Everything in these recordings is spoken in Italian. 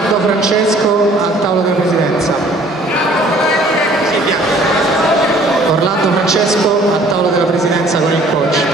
Riccardo Francesco al tavolo della presidenza. Orlando Francesco al tavolo della presidenza con il coach.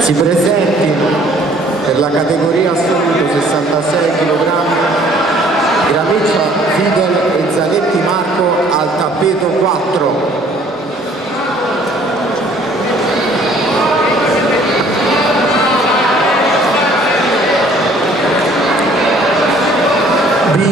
si presenti per la categoria assoluto 66 kg Gramiccia Fidel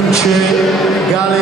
Kuche, Gala.